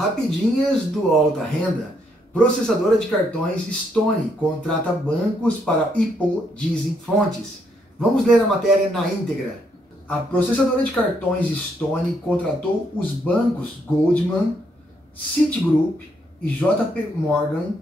Rapidinhas do alta renda. Processadora de cartões Stone contrata bancos para IPO, dizem fontes. Vamos ler a matéria na íntegra. A processadora de cartões Stone contratou os bancos Goldman, Citigroup e JP Morgan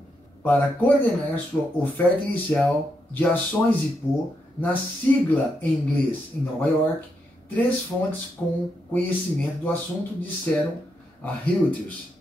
para coordenar sua oferta inicial de ações IPO na sigla em inglês em Nova York. Três fontes com conhecimento do assunto disseram a Reuters.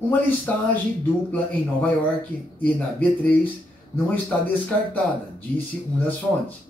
Uma listagem dupla em Nova York e na B3 não está descartada, disse uma das fontes.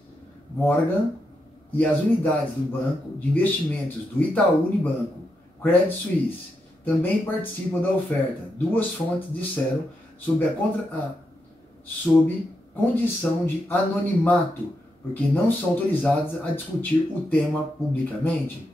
Morgan e as unidades do Banco de Investimentos do Itaú Unibanco, Credit Suisse, também participam da oferta. Duas fontes disseram sob a contra a, sob condição de anonimato, porque não são autorizadas a discutir o tema publicamente.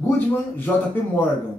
Goodman, JP Morgan,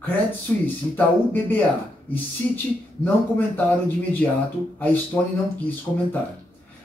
Credit Suisse, Itaú BBA e Citi não comentaram de imediato, a Stone não quis comentar.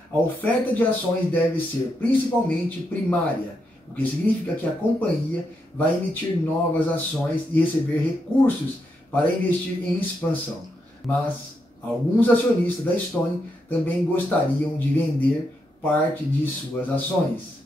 A oferta de ações deve ser principalmente primária, o que significa que a companhia vai emitir novas ações e receber recursos para investir em expansão. Mas alguns acionistas da Stone também gostariam de vender parte de suas ações.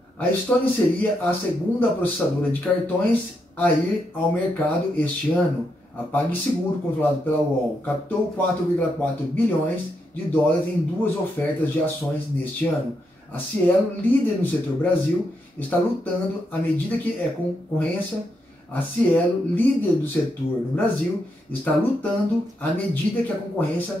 A Stone seria a segunda processadora de cartões a ir ao mercado este ano. A PagSeguro, controlado pela UOL, captou 4,4 bilhões de dólares em duas ofertas de ações neste ano. A Cielo, líder no setor Brasil, está lutando à medida que é concorrência. A Cielo, líder do setor no Brasil, está lutando à medida que a concorrência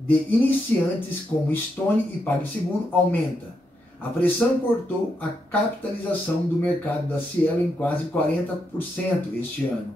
de iniciantes como Stone e PagSeguro aumenta. A pressão cortou a capitalização do mercado da Cielo em quase 40% este ano,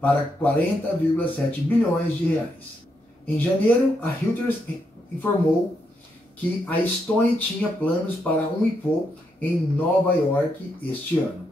para 40,7 bilhões de reais. Em janeiro, a Reuters informou que a Stone tinha planos para um IPO em Nova York este ano.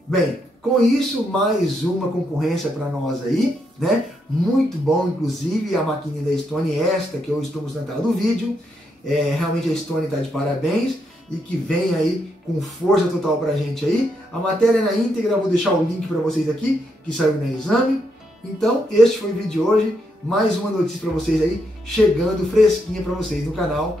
Bem, com isso, mais uma concorrência para nós aí, né? Muito bom, inclusive, a maquininha da Stone, esta que eu estou mostrando no vídeo. É, realmente a Stone está de parabéns e que vem aí com força total para a gente aí. A matéria é na íntegra, vou deixar o link para vocês aqui, que saiu no exame. Então, este foi o vídeo de hoje. Mais uma notícia para vocês aí, chegando fresquinha para vocês no canal,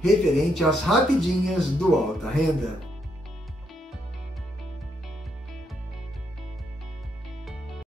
referente às rapidinhas do Alta Renda.